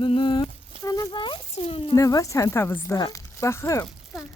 Nunu. Ana baksın onu. Ne var çantamızda? Bakın. Bak.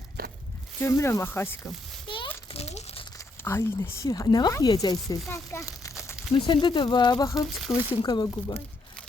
Görmürəm axı aşkım. Ay ne şey. Ne var yiyeceksiniz? Bak. Nu sende de var. Bakalım çıkılışım kaba kuba.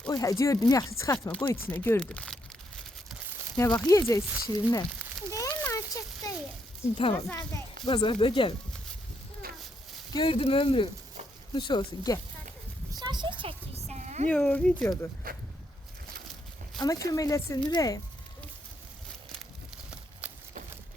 Oy ha gördüm. Yaxşı çıxartma. Qoy içine gördüm. Ne bak yiyeceksiniz şirin ne? Değil mi açıktayız. Tamam. Pazardayız. Bazarda gel. Gördüm ömrüm. Nuş olsun gel. Şaşı çekirsən. Yo videoda. Ana eləsin ürəyim.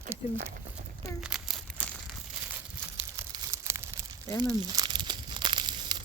Getirmə. Dayan ömrüm.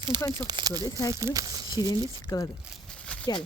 Sunkan çıxılır. Sənə kimi şirinlik sıqqıladır. Gəl.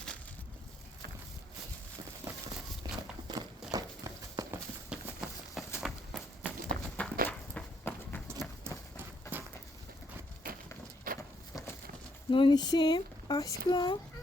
Nonişim, aşkım.